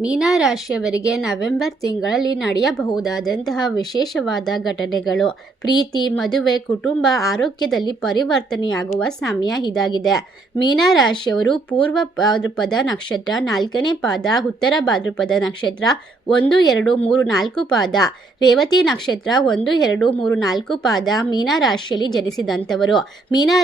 ಮೀನಾ ರಾಶಿಯವರಿಗೆ ನವೆಂಬರ್ ತಿಂಗಳಲ್ಲಿ ನಡೆಯಬಹುದಾದಂತಹ ವಿಶೇಷವಾದ ಘಟನೆಗಳು. ಪ್ರೀತಿ, ಮದುವೆ, ಕುಟುಂಬ ಆರೋಗ್ಯದಲ್ಲಿ ಪರಿವರ್ತನೆಯಾಗುವ ಸಮಯ ಇದಾಗಿದೆ. ಮೀನಾ ರಾಶಿಯವರು ಪೂರ್ವ ಭಾದ್ರಪದ ನಕ್ಷತ್ರ, ನಾಲ್ಕನೇ ಪಾದ, ಉತ್ತರ ಭಾದ್ರಪದ ನಕ್ಷತ್ರ, ಒಂದು, ಎರಡು, ಮೂರು, ನಾಲ್ಕು ಪಾದ. ರೇವತಿ ನಕ್ಷತ್ರ, ಒಂದು, ಎರಡು, ಮೂರು, ನಾಲ್ಕು ಪಾದ ಮೀನಾ ರಾಶಿಯಲ್ಲಿ ಜನಿಸಿದಂಥವರು. ಮೀನಾ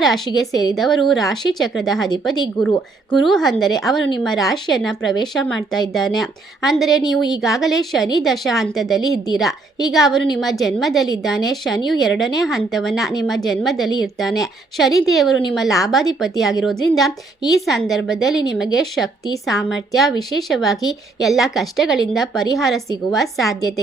ರಾಶಿಗೆ ಸೇರಿದವರು ರಾಶಿ ಚಕ್ರದ ಅಧಿಪತಿ ಗುರು. ಗುರು ಅಂದರೆ ಅವನು ನಿಮ್ಮ ರಾಶಿಯನ್ನು ಪ್ರವೇಶ ಮಾಡ್ತಾ ಇದ್ದಾನೆ. ಅಂದರೆ ನೀವು ಈಗಾಗಲೇ ಶನಿ ದಶ ಹಂತದಲ್ಲಿ ಇದ್ದೀರಾ. ಈಗ ಅವರು ನಿಮ್ಮ ಜನ್ಮದಲ್ಲಿದ್ದಾನೆ. ಶನಿಯು ಎರಡನೇ ಹಂತವನ್ನು ನಿಮ್ಮ ಜನ್ಮದಲ್ಲಿ ಇರ್ತಾನೆ. ಶನಿ ದೇವರು ನಿಮ್ಮ ಲಾಭಾಧಿಪತಿ ಆಗಿರೋದ್ರಿಂದ ಈ ಸಂದರ್ಭದಲ್ಲಿ ನಿಮಗೆ ಶಕ್ತಿ, ಸಾಮರ್ಥ್ಯ, ವಿಶೇಷವಾಗಿ ಎಲ್ಲ ಕಷ್ಟಗಳಿಂದ ಪರಿಹಾರ ಸಿಗುವ ಸಾಧ್ಯತೆ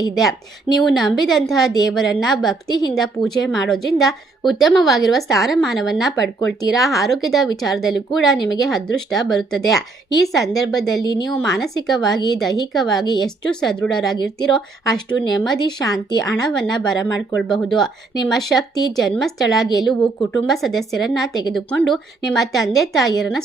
ಇದೆ. ನೀವು ನಂಬಿದಂತಹ ದೇವರನ್ನ ಭಕ್ತಿಯಿಂದ ಪೂಜೆ ಮಾಡೋದ್ರಿಂದ ಉತ್ತಮವಾಗಿರುವ ಸ್ಥಾನಮಾನವನ್ನು ಪಡ್ಕೊಳ್ತೀರಾ? ಆರೋಗ್ಯದ ವಿಚಾರದಲ್ಲೂ ಕೂಡ ನಿಮಗೆ ಅದೃಷ್ಟ ಬರುತ್ತದೆ. ಈ ಸಂದರ್ಭದಲ್ಲಿ ನೀವು ಮಾನಸಿಕವಾಗಿ, ದೈಹಿಕವಾಗಿ ಎಷ್ಟು ಸದೃಢರಾಗಿರ್ತೀರೋ ಅಷ್ಟು ನೆಮ್ಮದಿ, ಶಾಂತಿ, ಹಣವನ್ನು ಬರಮಾಡ್ಕೊಳ್ಬಹುದು. ನಿಮ್ಮ ಶಕ್ತಿ, ಜನ್ಮಸ್ಥಳ, ಗೆಲುವು, ಕುಟುಂಬ ಸದಸ್ಯರನ್ನ ತೆಗೆದುಕೊಂಡು ನಿಮ್ಮ ತಂದೆ ತಾಯಿಯರನ್ನು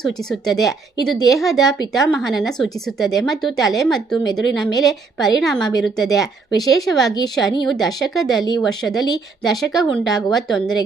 ಸೂಚಿಸುತ್ತದೆ. ಇದು ದೇಹದ ಪಿತಾಮಹನನ್ನ ಸೂಚಿಸುತ್ತದೆ ಮತ್ತು ತಲೆ ಮತ್ತು ಮೆದುಳಿನ ಮೇಲೆ ಪರಿಣಾಮ ಬೀರುತ್ತದೆ. ವಿಶೇಷವಾಗಿ ಶನಿಯು ದಶಕದಲ್ಲಿ, ವರ್ಷದಲ್ಲಿ ದಶಕ ಉಂಟಾಗುವ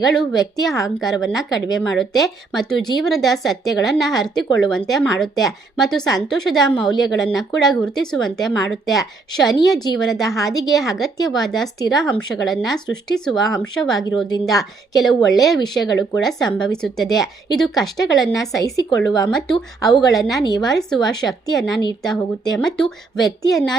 ತೊಂದರೆಗಳು ವ್ಯಕ್ತಿಯ ಅಹಂಕಾರವನ್ನು ಕಡಿಮೆ ಮಾಡುತ್ತೆ ಮತ್ತು ಜೀವನದ ಸತ್ಯಗಳನ್ನು ಅರಿತುಕೊಳ್ಳುವಂತೆ ಮಾಡುತ್ತೆ ಮತ್ತು ಸಂತೋಷದ ಮೌಲ್ಯಗಳನ್ನು ಕೂಡ ಗುರುತಿಸುವಂತೆ ಮಾಡುತ್ತೆ. ಶನಿಯ ಜೀವನದ ಹಾದಿಗೆ ಅಗತ್ಯವಾದ ಸ್ಥಿರ ಅಂಶಗಳನ್ನು ಸೃಷ್ಟಿಸುವ ಅಂಶವಾಗಿರೋದ್ರಿಂದ ಕೆಲವು ಒಳ್ಳೆಯ ವಿಷಯಗಳು ಕೂಡ ಸಂಭವಿಸುತ್ತದೆ. ಇದು ಕಷ್ಟಗಳನ್ನು ಸಹಿಸಿಕೊಳ್ಳುವ ಮತ್ತು ಅವುಗಳನ್ನು ನಿವಾರಿಸುವ ಶಕ್ತಿಯನ್ನು ನೀಡ್ತಾ ಹೋಗುತ್ತೆ ಮತ್ತು ವ್ಯಕ್ತಿಯನ್ನ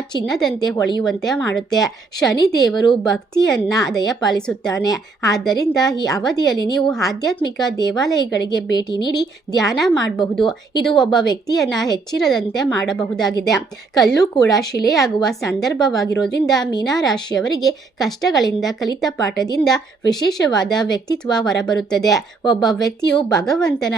ಚಿನ್ನದಂತೆ ಹೊಳೆಯುವಂತೆ ಮಾಡುತ್ತೆ. ಶನಿ ದೇವರು ಭಕ್ತಿಯನ್ನ ದಯಪಾಲಿಸುತ್ತಾನೆ. ಆದ್ದರಿಂದ ಈ ಅವಧಿಯಲ್ಲಿ ನೀವು ಆಧ್ಯಾತ್ಮಿಕ ದೇವಾಲಯಗಳಿಗೆ ಭೇಟಿ ನೀಡಿ ಧ್ಯಾನ ಮಾಡಬಹುದು. ಇದು ಒಬ್ಬ ವ್ಯಕ್ತಿಯನ್ನ ಹೆಚ್ಚಿರದಂತೆ ಮಾಡಬಹುದಾಗಿದೆ. ಕಲ್ಲು ಕೂಡ ಶಿಲೆಯಾಗುವ ಸಂದರ್ಭವಾಗಿರೋದ್ರಿಂದ ಮೀನಾ ರಾಶಿಯವರಿಗೆ ಕಷ್ಟಗಳಿಂದ ಕಲಿತ ಪಾಠದಿಂದ ವಿಶೇಷವಾದ ವ್ಯಕ್ತಿತ್ವ ಹೊರಬರುತ್ತದೆ. ಒಬ್ಬ ವ್ಯಕ್ತಿಯು ಭಗವಂತನ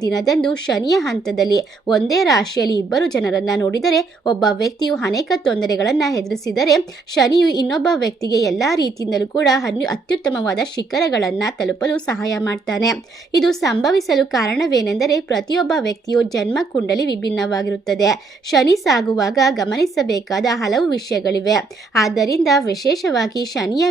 ದಿನದಂದು ಶನಿಯ ಹಂತದಲ್ಲಿ ಒಂದೇ ರಾಶಿಯಲ್ಲಿ ಇಬ್ಬರು ಜನರನ್ನ ನೋಡಿದರೆ, ಒಬ್ಬ ವ್ಯಕ್ತಿಯು ಅನೇಕ ತೊಂದರೆಗಳನ್ನು ಎದುರಿಸಿದರೆ, ಶನಿಯು ಇನ್ನೊಬ್ಬ ವ್ಯಕ್ತಿಗೆ ಎಲ್ಲಾ ರೀತಿಯಿಂದಲೂ ಕೂಡ ಅತ್ಯುತ್ತಮವಾದ ಶಿಖರಗಳನ್ನು ತಲುಪಲು ಸಹಾಯ ಮಾಡ್ತಾನೆ. ಇದು ಸಂಭವಿಸಲು ಕಾರಣವೇನೆಂದರೆ ಪ್ರತಿಯೊಬ್ಬ ವ್ಯಕ್ತಿಯು ಜನ್ಮ ಕುಂಡಲಿ ವಿಭಿನ್ನವಾಗಿರುತ್ತದೆ. ಶನಿ ಸಾಗುವಾಗ ಗಮನಿಸಬೇಕಾದ ಹಲವು ವಿಷಯಗಳಿವೆ. ಆದ್ದರಿಂದ ವಿಶೇಷವಾಗಿ ಶನಿಯ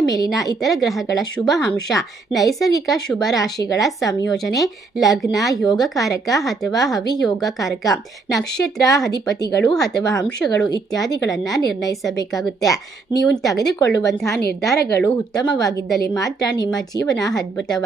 ಮೇಲಿನ ಇತರ ಗ್ರಹಗಳ ಶುಭ ಅಂಶ, ನೈಸರ್ಗಿಕ ಶುಭ ರಾಶಿಗಳ ಸಂಯೋಜನೆ, ಲಗ್ನ, ಯೋಗಕಾರಕ ಅಥವಾ ಹವಿಯೋಗಕಾರಕ, ನಕ್ಷತ್ರ ಅಧಿಪತಿಗಳು ಅಥವಾ ಅಂಶಗಳು ಇತ್ಯಾದಿಗಳನ್ನು ನಿರ್ಣಯಿಸಬೇಕಾಗುತ್ತೆ. ನೀವು ತೆಗೆದುಕೊಳ್ಳುವಂತಹ ನಿರ್ಧಾರಗಳು ಉತ್ತಮವಾಗಿದ್ದಲ್ಲಿ ಮಾತ್ರ ನಿಮ್ಮ ಜೀವನ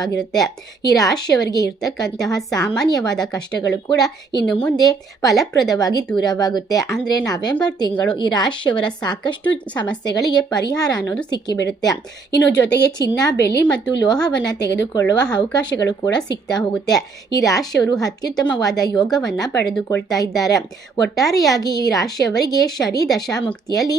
ಅದ್ಭುತವಾಗಿರುತ್ತೆ ಈ ರಾಶಿಯವರಿಗೆ ಇರ್ತಕ್ಕಂತಹ ಸಾಮಾನ್ಯವಾದ ಕಷ್ಟಗಳು ಕೂಡ ಇನ್ನು ಮುಂದೆ ಫಲಪ್ರದವಾಗಿ ದೂರವಾಗುತ್ತೆ. ಅಂದರೆ ನವೆಂಬರ್ ತಿಂಗಳು ಈ ರಾಶಿಯವರ ಸಾಕಷ್ಟು ಸಮಸ್ಯೆಗಳಿಗೆ ಪರಿಹಾರ ಅನ್ನೋದು ಸಿಕ್ಕಿಬಿಡುತ್ತೆ. ಇನ್ನು ಜೊತೆಗೆ ಚಿನ್ನ, ಬೆಳ್ಳಿ ಮತ್ತು ಲೋಹವನ್ನು ತೆಗೆದುಕೊಳ್ಳುವ ಅವಕಾಶಗಳು ಕೂಡ ಸಿಗ್ತಾ ಹೋಗುತ್ತೆ. ಈ ರಾಶಿಯವರು ಅತ್ಯುತ್ತಮವಾದ ಯೋಗವನ್ನು ಪಡೆದುಕೊಳ್ತಾ ಇದ್ದಾರೆ. ಒಟ್ಟಾರೆಯಾಗಿ ಈ ರಾಶಿಯವರಿಗೆ ಶನಿ ದಶಾಮುಕ್ತಿಯಲ್ಲಿ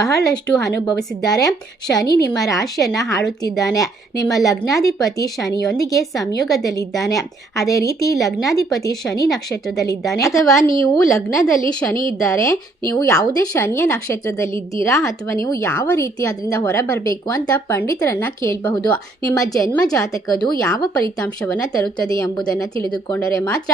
ಬಹಳಷ್ಟು ಅನುಭವಿಸಿದ್ದಾರೆ. ಶನಿ ನಿಮ್ಮ ರಾಶಿಯನ್ನ ಹಾಡುತ್ತಿದ್ದಾನೆ ನಿಮ್ಮ ಲಗ್ನಾಧಿಪತಿ ಶನಿಯೊಂದಿಗೆ ಸಂಯೋಗದಲ್ಲಿದ್ದಾನೆ. ಅದೇ ರೀತಿ ಲಗ್ನಾಧಿಪತಿ ಶನಿ ನಕ್ಷತ್ರದಲ್ಲಿದ್ದಾನೆ. ಅಥವಾ ನೀವು ಲಗ್ನದಲ್ಲಿ ಶನಿ ಇದ್ದಾರೆ, ನೀವು ಯಾವುದೇ ಶನಿಯ ನಕ್ಷತ್ರದಲ್ಲಿದ್ದೀರಾ ಅಥವಾ ನೀವು ಯಾವ ರೀತಿ ಅದರಿಂದ ಹೊರಬರಬೇಕು ಅಂತ ಪಂಡಿತರನ್ನ ಕೇಳಬಹುದು. ನಿಮ್ಮ ಜನ್ಮ ಜಾತಕದು ಯಾವ ಫಲಿತಾಂಶವನ್ನು ತರುತ್ತದೆ ಎಂಬುದನ್ನು ತಿಳಿದುಕೊಂಡರೆ ಮಾತ್ರ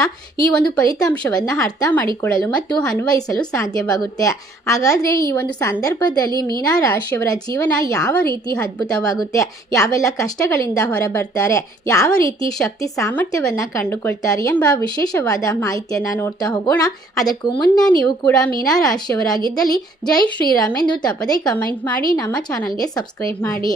ಈ ಒಂದು ಫಲಿತಾಂಶವನ್ನು ಅರ್ಥ ಮಾಡಿಕೊಳ್ಳಲು ಮತ್ತು ಅನ್ವಯಿಸಲು ಸಾಧ್ಯವಾಗುತ್ತೆ. ಹಾಗಾದರೆ ಈ ಒಂದು ಸಂದರ್ಭದಲ್ಲಿ ಮೀನಾ ರಾಶಿಯವರ ಜೀವನ ಯಾವ ರೀತಿ ಅದ್ಭುತವಾಗುತ್ತೆ? ಯಾವೆಲ್ಲ ಕಷ್ಟಗಳಿಂದ ಹೊರಬರ್ತಾರೆ? ಯಾವ ರೀತಿ ಶಕ್ತಿ ಸಾಮರ್ಥ್ಯವನ್ನು ಕಂಡುಕೊಳ್ತಾರೆ ಎಂಬ ವಿಶೇಷವಾದ ಮಾಹಿತಿಯನ್ನು ನೋಡ್ತಾ ಹೋಗೋಣ. ಅದಕ್ಕೂ ಮುನ್ನ ನೀವು ಕೂಡ ಮೀನಾ ರಾಶಿಯವರಾಗಿದ್ದಲ್ಲಿ ಜೈ ಶ್ರೀರಾಮ್ ಎಂದು ತಪ್ಪದೇ ಕಮೆಂಟ್ ಮಾಡಿ ನಮ್ಮ ಚಾನಲ್ಗೆ ಸಬ್ಸ್ಕ್ರೈಬ್ ಮಾಡಿ.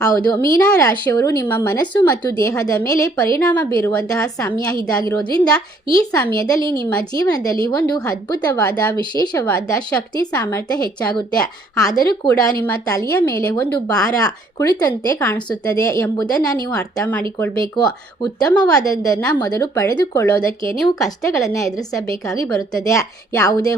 ಹೌದು, ಮೀನಾ ರಾಶಿಯವರು ನಿಮ್ಮ ಮನಸ್ಸು ಮತ್ತು ದೇಹದ ಮೇಲೆ ಪರಿಣಾಮ ಬೀರುವಂತಹ ಸಮಯ ಇದಾಗಿರೋದ್ರಿಂದ ಈ ಸಮಯದಲ್ಲಿ ನಿಮ್ಮ ಜೀವನದಲ್ಲಿ ಒಂದು ಅದ್ಭುತವಾದ, ವಿಶೇಷವಾದ ಶಕ್ತಿ ಸಾಮರ್ಥ್ಯ ಹೆಚ್ಚಾಗುತ್ತೆ. ಆದರೂ ಕೂಡ ನಿಮ್ಮ ತಲೆಯ ಮೇಲೆ ಒಂದು ಭಾರ ಕುಳಿತಂತೆ ಕಾಣಿಸುತ್ತದೆ ಎಂಬುದನ್ನು ನೀವು ಅರ್ಥ ಮಾಡಿಕೊಳ್ಬೇಕು. ಉತ್ತಮವಾದದ್ದನ್ನು ಮೊದಲು ಪಡೆದುಕೊಳ್ಳೋದಕ್ಕೆ ನೀವು ಕಷ್ಟಗಳನ್ನು ಎದುರಿಸಬೇಕಾಗಿ ಬರುತ್ತದೆ. ಯಾವುದೇ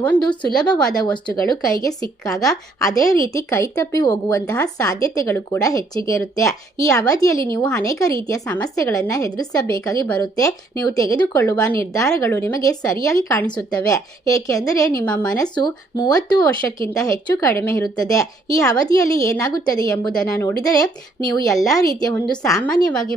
ಒಂದು ಸುಲಭವಾದ ವಸ್ತುಗಳು ಕೈಗೆ ಸಿಕ್ಕಾಗ ಅದೇ ರೀತಿ ಕೈತಪ್ಪಿ ಹೋಗುವಂತಹ ಸಾಧ್ಯತೆಗಳು ಕೂಡ ಹೆಚ್ಚಿಗೆ ಇರುತ್ತೆ ಈ ಅವಧಿಯಲ್ಲಿ ನೀವು ಅನೇಕ ರೀತಿಯ ಸಮಸ್ಯೆಗಳನ್ನು ಎದುರಿಸಬೇಕಾಗಿ ಬರುತ್ತೆ. ನೀವು ತೆಗೆದುಕೊಳ್ಳುವ ನಿರ್ಧಾರಗಳು ನಿಮಗೆ ಸರಿಯಾಗಿ ಕಾಣಿಸುತ್ತವೆ. ಏಕೆಂದರೆ ನಿಮ್ಮ ಮನಸ್ಸು ಮೂವತ್ತು ವರ್ಷಕ್ಕಿಂತ ಹೆಚ್ಚು ಕಡಿಮೆ ಇರುತ್ತದೆ. ಈ ಅವಧಿಯಲ್ಲಿ ಏನಾಗುತ್ತದೆ ಎಂಬುದನ್ನು ನೋಡಿದರೆ ನೀವು ಎಲ್ಲ ರೀತಿಯ ಒಂದು ಸಾಮಾನ್ಯವಾಗಿ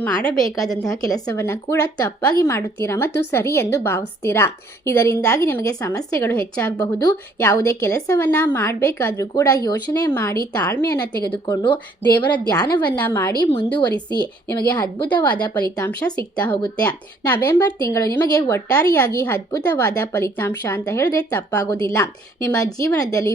ಮಾಡಬೇಕಾದಂತಹ ಕೆಲಸವನ್ನು ಕೂಡ ತಪ್ಪಾಗಿ ಮಾಡುತ್ತೀರಾ ಮತ್ತು ಸರಿ ಎಂದು ಭಾವಿಸ್ತೀರಾ? ಇದರಿಂದಾಗಿ ನಿಮಗೆ ಸಮಸ್ಯೆಗಳು ಹೆಚ್ಚಾಗಬಹುದು. ಯಾವುದೇ ಕೆಲಸವನ್ನ ಮಾಡಬೇಕಾದ್ರೂ ಕೂಡ ಯೋಚನೆ ಮಾಡಿ ತಾಳ್ಮೆಯನ್ನು ತೆಗೆದುಕೊಂಡು ದೇವರ ಧ್ಯಾನವನ್ನ ಮಾಡಿ ಮುಂದುವರಿಸಿ ನಿಮಗೆ ಅದ್ಭುತವಾದ ಫಲಿತಾಂಶ ಸಿಗ್ತಾ ಹೋಗುತ್ತೆ. ನವೆಂಬರ್ ತಿಂಗಳು ನಿಮಗೆ ಒಟ್ಟಾರೆಯಾಗಿ ಅದ್ಭುತವಾದ ಫಲಿತಾಂಶ ಅಂತ ಹೇಳಿದ್ರೆ ತಪ್ಪಾಗೋದಿಲ್ಲ. ನಿಮ್ಮ ಜೀವನದಲ್ಲಿ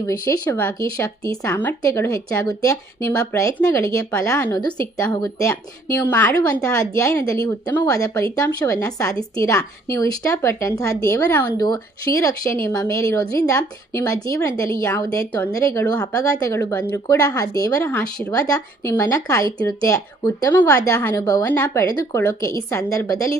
ವಿಶೇಷವಾಗಿ ಶಕ್ತಿ, ಸಾಮರ್ಥ್ಯಗಳು ಹೆಚ್ಚಾಗುತ್ತೆ. ನಿಮ್ಮ ಪ್ರಯತ್ನಗಳಿಗೆ ಫಲ ಅನ್ನೋದು ಸಿಗ್ತಾ ಹೋಗುತ್ತೆ. ನೀವು ಮಾಡುವಂತಹ ಅಧ್ಯಯನದಲ್ಲಿ ಉತ್ತಮವಾದ ಫಲಿತಾಂಶವನ್ನ ಸಾಧಿಸ್ತೀರಾ? ನೀವು ಇಷ್ಟಪಟ್ಟಂತಹ ದೇವರ ಒಂದು ಶ್ರೀರಕ್ಷೆ ನಿಮ್ಮ ಮೇಲಿರೋದ್ರಿಂದ ನಿಮ್ಮ ಜೀವನದಲ್ಲಿ ಯಾವುದೇ ತೊಂದರೆಗಳು, ಅಪಘಾತಗಳು ಬಂದರೂ ಕೂಡ ಆ ದೇವರ ಆಶೀರ್ವಾದ ನಿಮ್ಮನ್ನು ಕಾಯುತ್ತಿರುತ್ತೆ ಉತ್ತಮವಾದ ಅನುಭವವನ್ನ ಪಡೆದುಕೊಳ್ಳೋಕೆ ಈ ಸಂದರ್ಭದಲ್ಲಿ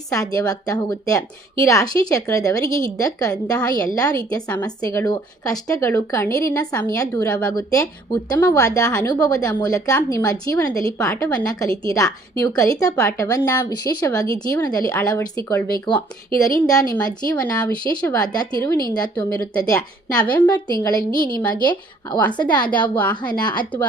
ಸಾಧ್ಯವಾಗ್ತಾ ಹೋಗುತ್ತೆ. ಈ ರಾಶಿ ಚಕ್ರದವರಿಗೆ ಇದ್ದಕ್ಕಂತಹ ಎಲ್ಲ ರೀತಿಯ ಸಮಸ್ಯೆಗಳು, ಕಷ್ಟಗಳು, ಕಣ್ಣೀರಿನ ಸಮಯ ದೂರವಾಗುತ್ತೆ. ಉತ್ತಮವಾದ ಅನುಭವದ ಮೂಲಕ ನಿಮ್ಮ ಜೀವನದಲ್ಲಿ ಪಾಠವನ್ನ ಕಲಿತೀರಾ? ನೀವು ಕಲಿತ ಪಾಠವನ್ನ ವಿಶೇಷವಾಗಿ ಜೀವನದಲ್ಲಿ ಅಳವಡಿಸಿಕೊಳ್ಬೇಕು. ಇದರಿಂದ ನಿಮ್ಮ ಜೀವನ ವಿಶೇಷವಾದ ತಿರುವಿನಿಂದ ತುಂಬಿರುತ್ತದೆ. ನವೆಂಬರ್ ತಿಂಗಳಲ್ಲಿ ನಿಮಗೆ ಹೊಸದಾದ ವಾಹನ ಅಥವಾ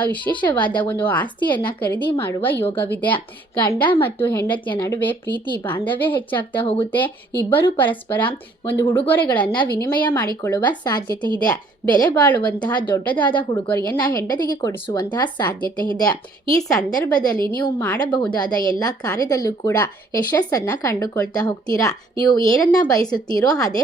ವಿಶೇಷವಾದ ಒಂದು ಆಸ್ತಿಯನ್ನ ಖರೀದಿ ಮಾಡುವ ಯೋಗವಿದೆ. ಗಂಡ ಮತ್ತು ಹೆಂಡತಿಯ ನಡುವೆ ಪ್ರೀತಿ, ಬಾಂಧವ್ಯ ಹೆಚ್ಚಾಗ್ತಾ ಹೋಗುತ್ತೆ. ಇಬ್ಬರು ಪರಸ್ಪರ ಒಂದು ಉಡುಗೊರೆಗಳನ್ನು ವಿನಿಮಯ ಮಾಡಿಕೊಳ್ಳುವ ಸಾಧ್ಯತೆ ಇದೆ. ಬೆಲೆ ಬಾಳುವಂತಹ ದೊಡ್ಡದಾದ ಉಡುಗೊರೆಯನ್ನು ಹೆಂಡತಿಗೆ ಕೊಡಿಸುವಂತಹ ಸಾಧ್ಯತೆ ಇದೆ. ಈ ಸಂದರ್ಭದಲ್ಲಿ ನೀವು ಮಾಡಬಹುದಾದ ಎಲ್ಲ ಕಾರ್ಯದಲ್ಲೂ ಕೂಡ ಯಶಸ್ಸನ್ನು ಕಂಡುಕೊಳ್ತಾ ಹೋಗ್ತೀರಾ? ನೀವು ಏನನ್ನ ಬಯಸುತ್ತೀರೋ ಅದೇ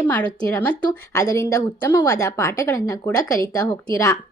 ಮಾಡುತ್ತೀರಾ ಮತ್ತು ಅದರಿಂದ ಉತ್ತಮವಾದ ಪಾಠಗಳನ್ನು ಕೂಡ ಕಲಿತಾ ಹೋಗ್ತೀರಾ?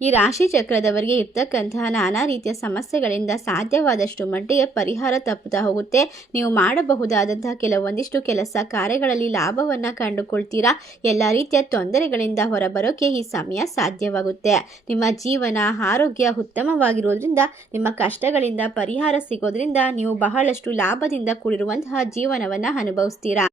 ಈ ರಾಶಿ ಚಕ್ರದವರಿಗೆ ಇರ್ತಕ್ಕಂತಹ ನಾನಾ ರೀತಿಯ ಸಮಸ್ಯೆಗಳಿಂದ ಸಾಧ್ಯವಾದಷ್ಟು ಮಟ್ಟಿಗೆ ಪರಿಹಾರ ತಪ್ಪುತ್ತಾ ಹೋಗುತ್ತೆ. ನೀವು ಮಾಡಬಹುದಾದಂತಹ ಕೆಲವೊಂದಿಷ್ಟು ಕೆಲಸ ಕಾರ್ಯಗಳಲ್ಲಿ ಲಾಭವನ್ನು ಕಂಡುಕೊಳ್ತೀರಾ? ಎಲ್ಲ ರೀತಿಯ ತೊಂದರೆಗಳಿಂದ ಹೊರಬರೋಕೆ ಈ ಸಮಯ ಸಾಧ್ಯವಾಗುತ್ತೆ. ನಿಮ್ಮ ಜೀವನ, ಆರೋಗ್ಯ ಉತ್ತಮವಾಗಿರೋದ್ರಿಂದ, ನಿಮ್ಮ ಕಷ್ಟಗಳಿಂದ ಪರಿಹಾರ ಸಿಗೋದ್ರಿಂದ ನೀವು ಬಹಳಷ್ಟು ಲಾಭದಿಂದ ಕೂಡಿರುವಂತಹ ಜೀವನವನ್ನು ಅನುಭವಿಸ್ತೀರಾ?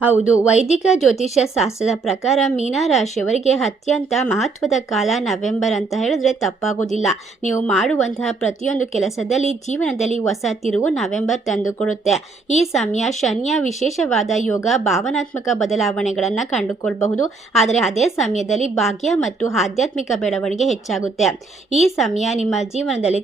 ಹೌದು, ವೈದಿಕ ಜ್ಯೋತಿಷ್ಯ ಶಾಸ್ತ್ರದ ಪ್ರಕಾರ ಮೀನ ರಾಶಿಯವರಿಗೆ ಅತ್ಯಂತ ಮಹತ್ವದ ಕಾಲ ನವೆಂಬರ್ ಅಂತ ಹೇಳಿದ್ರೆ ತಪ್ಪಾಗೋದಿಲ್ಲ. ನೀವು ಮಾಡುವಂತಹ ಪ್ರತಿಯೊಂದು ಕೆಲಸದಲ್ಲಿ ಜೀವನದಲ್ಲಿ ಹೊಸ ತಿರುವು ನವೆಂಬರ್ ತಂದುಕೊಡುತ್ತೆ. ಈ ಸಮಯ ಶನಿಯ ವಿಶೇಷವಾದ ಯೋಗ, ಭಾವನಾತ್ಮಕ ಬದಲಾವಣೆಗಳನ್ನು ಕಂಡುಕೊಳ್ಬಹುದು. ಆದರೆ ಅದೇ ಸಮಯದಲ್ಲಿ ಭಾಗ್ಯ ಮತ್ತು ಆಧ್ಯಾತ್ಮಿಕ ಬೆಳವಣಿಗೆ ಹೆಚ್ಚಾಗುತ್ತೆ. ಈ ಸಮಯ ನಿಮ್ಮ ಜೀವನದಲ್ಲಿ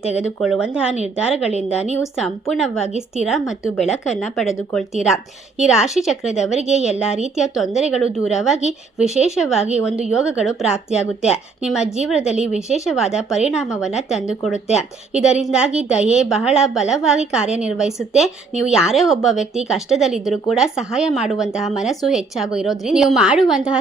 ತೆಗೆದುಕೊಳ್ಳುವಂತಹ ನಿರ್ಧಾರಗಳಿಂದ ನೀವು ಸಂಪೂರ್ಣವಾಗಿ ಸ್ಥಿರ ಮತ್ತು ಬೆಳಕನ್ನು ಪಡೆದುಕೊಳ್ತೀರಾ. ಈ ರಾಶಿ ಚಕ್ರದವರಿಗೆ ಎಲ್ಲ ರೀತಿಯ ತೊಂದರೆಗಳು ದೂರವಾಗಿ ವಿಶೇಷವಾಗಿ ಒಂದು ಯೋಗಗಳು ಪ್ರಾಪ್ತಿಯಾಗುತ್ತೆ. ನಿಮ್ಮ ಜೀವನದಲ್ಲಿ ವಿಶೇಷವಾದ ಪರಿಣಾಮವನ್ನು ತಂದುಕೊಡುತ್ತೆ. ಇದರಿಂದಾಗಿ ದಯೆ ಬಹಳ ಬಲವಾಗಿ ಕಾರ್ಯನಿರ್ವಹಿಸುತ್ತೆ. ನೀವು ಯಾರೇ ಒಬ್ಬ ವ್ಯಕ್ತಿ ಕಷ್ಟದಲ್ಲಿದ್ದರೂ ಕೂಡ ಸಹಾಯ ಮಾಡುವಂತಹ ಮನಸ್ಸು ಹೆಚ್ಚಾಗೋ ಇರೋದ್ರಿಂದ ನೀವು ಮಾಡುವಂತಹ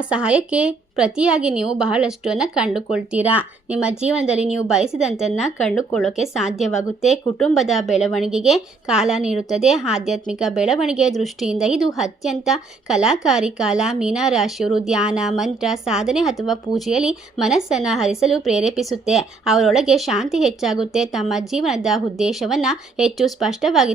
ಸಹಾಯಕ್ಕೆ ಪ್ರತಿಯಾಗಿ ನೀವು ಬಹಳಷ್ಟನ್ನು ಕಂಡುಕೊಳ್ತೀರಾ? ನಿಮ್ಮ ಜೀವನದಲ್ಲಿ ನೀವು ಬಯಸಿದಂತನ್ನ ಕಂಡುಕೊಳ್ಳೋಕೆ ಸಾಧ್ಯವಾಗುತ್ತೆ. ಕುಟುಂಬದ ಬೆಳವಣಿಗೆಗೆ ಕಾಲ ನೀಡುತ್ತದೆ. ಆಧ್ಯಾತ್ಮಿಕ ಬೆಳವಣಿಗೆಯ ದೃಷ್ಟಿಯಿಂದ ಇದು ಅತ್ಯಂತ ಕಲಾಕಾರಿ ಕಾಲ. ಮೀನರಾಶಿಯವರು ಧ್ಯಾನ, ಮಂತ್ರ, ಸಾಧನೆ ಅಥವಾ ಪೂಜೆಯಲ್ಲಿ ಮನಸ್ಸನ್ನು ಹರಿಸಲು ಪ್ರೇರೇಪಿಸುತ್ತೆ. ಅವರೊಳಗೆ ಶಾಂತಿ ಹೆಚ್ಚಾಗುತ್ತೆ. ತಮ್ಮ ಜೀವನದ ಉದ್ದೇಶವನ್ನು ಹೆಚ್ಚು ಸ್ಪಷ್ಟವಾಗಿ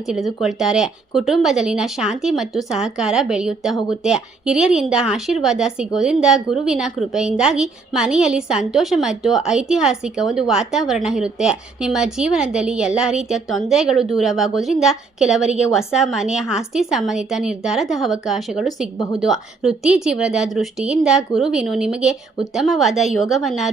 ತಿಳಿದುಕೊಳ್ತಾರೆ. ಕುಟುಂಬದಲ್ಲಿನ ಶಾಂತಿ ಮತ್ತು ಸಹಕಾರ ಬೆಳೆಯುತ್ತಾ ಹೋಗುತ್ತೆ. ಹಿರಿಯರಿಂದ ಆಶೀರ್ವಾದ ಸಿಗೋದ್ರಿಂದ ಗುರುವಿನ ಕೃಪೆಯಿಂದಾಗಿ ಮನೆಯಲ್ಲಿ ಸಂತೋಷ ಮತ್ತು ಐತಿಹಾಸಿಕ ಒಂದು ವಾತಾವರಣ ಇರುತ್ತೆ. ನಿಮ್ಮ ಜೀವನದಲ್ಲಿ ಎಲ್ಲ ರೀತಿಯ ತೊಂದರೆಗಳು ದೂರವಾಗೋದ್ರಿಂದ ಕೆಲವರಿಗೆ ಹೊಸ ಮನೆ, ಆಸ್ತಿ ಸಂಬಂಧಿತ ನಿರ್ಧಾರದ ಅವಕಾಶಗಳು ಸಿಗಬಹುದು. ವೃತ್ತಿ ಜೀವನದ ದೃಷ್ಟಿಯಿಂದ ಗುರುವಿನು ನಿಮಗೆ ಉತ್ತಮವಾದ ಯೋಗವನ್ನು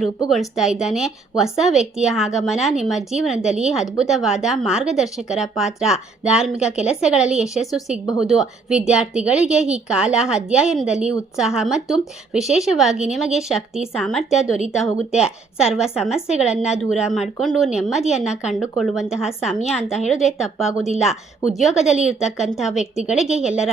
ರೂಪುಗೊಳಿಸ್ತಾ ಇದ್ದಾನೆ. ಹೊಸ ವ್ಯಕ್ತಿಯ ಆಗಮನ ನಿಮ್ಮ ಜೀವನದಲ್ಲಿ ಅದ್ಭುತವಾದ ಮಾರ್ಗದರ್ಶಕರ ಪಾತ್ರ. ಧಾರ್ಮಿಕ ಕೆಲಸಗಳಲ್ಲಿ ಯಶಸ್ಸು ಸಿಗಬಹುದು. ವಿದ್ಯಾರ್ಥಿಗಳಿಗೆ ಈ ಕಾಲ ಅಧ್ಯಯನದಲ್ಲಿ ಉತ್ಸಾಹ ಮತ್ತು ವಿಶೇಷವಾಗಿ ನಿಮಗೆ ಶಕ್ತಿ, ಸಾಮರ್ಥ್ಯ ದೊರೀತಾ ಹೋಗುತ್ತೆ. ಸರ್ವ ಸಮಸ್ಯೆಗಳನ್ನು ದೂರ ಮಾಡಿಕೊಂಡು ನೆಮ್ಮದಿಯನ್ನು ಕಂಡುಕೊಳ್ಳುವಂತಹ ಸಮಯ ಅಂತ ಹೇಳಿದ್ರೆ ತಪ್ಪಾಗೋದಿಲ್ಲ. ಉದ್ಯೋಗದಲ್ಲಿ ಇರ್ತಕ್ಕಂಥ ವ್ಯಕ್ತಿಗಳಿಗೆ ಎಲ್ಲರ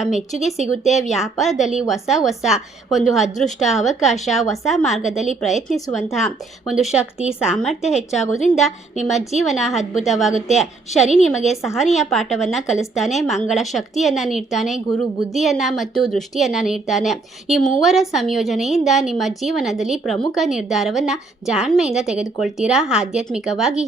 ಮೆಚ್ಚುಗೆ ಸಿಗುತ್ತೆ. ವ್ಯಾಪಾರದಲ್ಲಿ ಹೊಸ ಹೊಸ, ಒಂದು ಅದೃಷ್ಟ, ಅವಕಾಶ, ಹೊಸ ಮಾರ್ಗದಲ್ಲಿ ಪ್ರಯತ್ನಿಸುವಂತಹ ಒಂದು ಶಕ್ತಿ, ಸಾಮರ್ಥ್ಯ ಹೆಚ್ಚಾಗೋದ್ರಿಂದ ನಿಮ್ಮ ಜೀವನ ಅದ್ಭುತವಾಗುತ್ತೆ. ಶನಿ ನಿಮಗೆ ಸಹನೆಯ ಪಾಠವನ್ನು ಕಲಿಸ್ತಾನೆ, ಮಂಗಳ ಶಕ್ತಿಯನ್ನು ನೀಡ್ತಾನೆ, ಗುರು ಬುದ್ಧಿಯನ್ನು ಮತ್ತು ದೃಷ್ಟಿಯನ್ನು ನೀಡ್ತಾನೆ. ಈ ಮೂವರ ಸಂಯೋಜನೆಯಿಂದ ನಿಮ್ಮ ನಿಮ್ಮ ಜೀವನದಲ್ಲಿ ಪ್ರಮುಖ ನಿರ್ಧಾರವನ್ನು ಜಾಣ್ಮೆಯಿಂದ ತೆಗೆದುಕೊಳ್ತೀರಾ? ಆಧ್ಯಾತ್ಮಿಕವಾಗಿ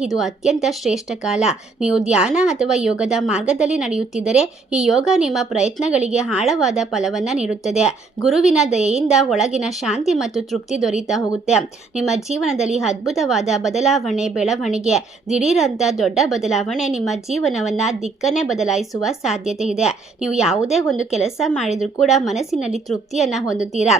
ಇದು ಅತ್ಯಂತ ಶ್ರೇಷ್ಠ ಕಾಲ. ನೀವು ಧ್ಯಾನ ಅಥವಾ ಯೋಗದ ಮಾರ್ಗದಲ್ಲಿ ನಡೆಯುತ್ತಿದ್ದರೆ ಈ ಯೋಗ ನಿಮ್ಮ ಪ್ರಯತ್ನಗಳಿಗೆ ಆಳವಾದ ಫಲವನ್ನು ನೀಡುತ್ತದೆ. ಗುರುವಿನ ದಯೆಯಿಂದ ಒಳಗಿನ ಶಾಂತಿ ಮತ್ತು ತೃಪ್ತಿ ದೊರೀತಾ ಹೋಗುತ್ತೆ. ನಿಮ್ಮ ಜೀವನದಲ್ಲಿ ಅದ್ಭುತವಾದ ಬದಲಾವಣೆ, ಬೆಳವಣಿಗೆ, ದಿಢೀರಂತ ದೊಡ್ಡ ಬದಲಾವಣೆ ನಿಮ್ಮ ಜೀವನವನ್ನು ದಿಕ್ಕನ್ನೇ ಬದಲಾಯಿಸುವ ಸಾಧ್ಯತೆ ಇದೆ. ನೀವು ಯಾವುದೇ ಒಂದು ಕೆಲಸ ಮಾಡಿದರೂ ಕೂಡ ಮನಸ್ಸಿನಲ್ಲಿ ತೃಪ್ತಿಯನ್ನು ಹೊಂದುತ್ತೀರಾ?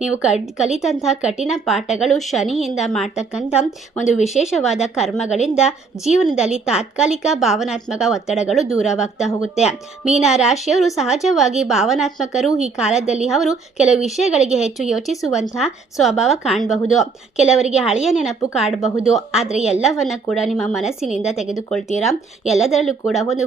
ನೀವು ಕಡ್ ಕಲಿತಂತಹ ಕಠಿಣ ಪಾಠಗಳು ಶನಿಯಿಂದ ಮಾಡ್ತಕ್ಕಂಥ ಒಂದು ವಿಶೇಷವಾದ ಕರ್ಮಗಳಿಂದ ಜೀವನದಲ್ಲಿ ತಾತ್ಕಾಲಿಕ ಭಾವನಾತ್ಮಕ ಒತ್ತಡಗಳು ದೂರವಾಗ್ತಾ ಹೋಗುತ್ತೆ. ಮೀನ ರಾಶಿಯವರು ಸಹಜವಾಗಿ ಭಾವನಾತ್ಮಕರು, ಈ ಕಾಲದಲ್ಲಿ ಅವರು ಕೆಲವು ವಿಷಯಗಳಿಗೆ ಹೆಚ್ಚು ಯೋಚಿಸುವಂತಹ ಸ್ವಭಾವ ಕಾಣಬಹುದು. ಕೆಲವರಿಗೆ ಹಳೆಯ ನೆನಪು ಕಾಡಬಹುದು ಆದರೆ ಎಲ್ಲವನ್ನ ಕೂಡ ನಿಮ್ಮ ಮನಸ್ಸಿನಿಂದ ತೆಗೆದುಕೊಳ್ತೀರಾ? ಎಲ್ಲದರಲ್ಲೂ ಕೂಡ ಒಂದು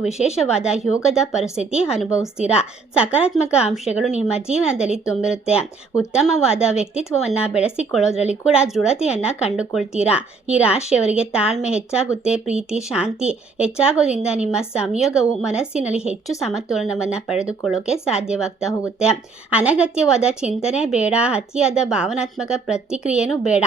ವಿಶೇಷವಾದ ಯೋಗದ ಪರಿಸ್ಥಿತಿ ಅನುಭವಿಸ್ತೀರಾ? ಸಕಾರಾತ್ಮಕ ಅಂಶಗಳು ನಿಮ್ಮ ಜೀವನದಲ್ಲಿ ತುಂಬಿರುತ್ತೆ. ಉತ್ತಮವಾದ ವ್ಯಕ್ತಿತ್ವವನ್ನು ಬೆಳೆಸಿಕೊಳ್ಳೋದ್ರಲ್ಲಿ ಕೂಡ ದೃಢತೆಯನ್ನು ಕಂಡುಕೊಳ್ತೀರಾ? ಈ ರಾಶಿಯವರಿಗೆ ತಾಳ್ಮೆ ಹೆಚ್ಚಾಗುತ್ತೆ, ಪ್ರೀತಿ, ಶಾಂತಿ ಹೆಚ್ಚಾಗೋದ್ರಿಂದ ನಿಮ್ಮ ಸಂಯೋಗವು ಮನಸ್ಸಿನಲ್ಲಿ ಹೆಚ್ಚು ಸಮತೋಲನವನ್ನು ಪಡೆದುಕೊಳ್ಳೋಕೆ ಸಾಧ್ಯವಾಗ್ತಾ ಹೋಗುತ್ತೆ. ಅನಗತ್ಯವಾದ ಚಿಂತನೆ ಬೇಡ, ಅತಿಯಾದ ಭಾವನಾತ್ಮಕ ಪ್ರತಿಕ್ರಿಯೆನೂ ಬೇಡ.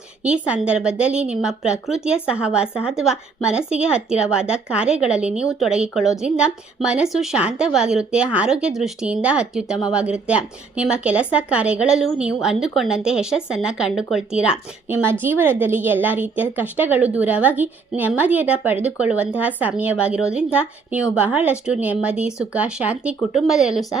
ಈ ಸಂದರ್ಭದಲ್ಲಿ ನಿಮ್ಮ ಪ್ರಕೃತಿಯ ಸಹವಾಸ ಅಥವಾ ಮನಸ್ಸಿಗೆ ಹತ್ತಿರವಾದ ಕಾರ್ಯಗಳಲ್ಲಿ ನೀವು ತೊಡಗಿಕೊಳ್ಳೋದ್ರಿಂದ ಮನಸ್ಸು ಶಾಂತವಾಗಿರುತ್ತೆ, ಆರೋಗ್ಯ ದೃಷ್ಟಿಯಿಂದ ಅತ್ಯುತ್ತಮವಾಗಿರುತ್ತೆ. ನಿಮ್ಮ ಕೆಲಸ ಕಾರ್ಯಗಳಲ್ಲೂ ನೀವು ಅಂದುಕೊಂಡಂತೆ ಯಶಸ್ಸನ್ನು ಕಂಡುಕೊಳ್ತೀರಾ? ನಿಮ್ಮ ಜೀವನದಲ್ಲಿ ಎಲ್ಲ ರೀತಿಯ ಕಷ್ಟಗಳು ದೂರವಾಗಿ ನೆಮ್ಮದಿಯನ್ನು ಪಡೆದುಕೊಳ್ಳುವಂತಹ ಸಮಯವಾಗಿರೋದ್ರಿಂದ ನೀವು ಬಹಳಷ್ಟು ನೆಮ್ಮದಿ, ಸುಖ, ಶಾಂತಿ ಕುಟುಂಬದಲ್ಲೂ ಸಹ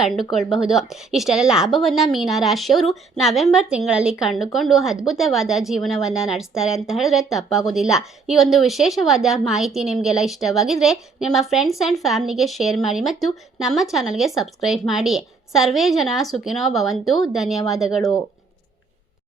ಕಂಡುಕೊಳ್ಬಹುದು. ಇಷ್ಟೆಲ್ಲ ಲಾಭವನ್ನು ಮೀನರಾಶಿಯವರು ನವೆಂಬರ್ ತಿಂಗಳಲ್ಲಿ ಕಂಡುಕೊಂಡು ಅದ್ಭುತವಾದ ಜೀವನವನ್ನು ನಡೆಸ್ತಾರೆ ಅಂತ ಹೇಳಿದ್ರೆ ತಪ್ಪಾಗೋದಿಲ್ಲ. ಈ ಒಂದು ವಿಶೇಷವಾದ ಮಾಹಿತಿ ನಿಮಗೆಲ್ಲ ಇಷ್ಟವಾಗಿದ್ರೆ ನಿಮ್ಮ ಫ್ರೆಂಡ್ಸ್ ಆ್ಯಂಡ್ ಫ್ಯಾಮಿಲಿಗೆ ಶೇರ್ ಮಾಡಿ ಮತ್ತು ನಮ್ಮ ಚಾನಲ್ಗೆ ಸಬ್ಸ್ಕ್ರೈಬ್ ಮಾಡಿ. ಸರ್ವೇ ಜನ ಸುಖಿನೋ ಭವಂತು. ಧನ್ಯವಾದಗಳು.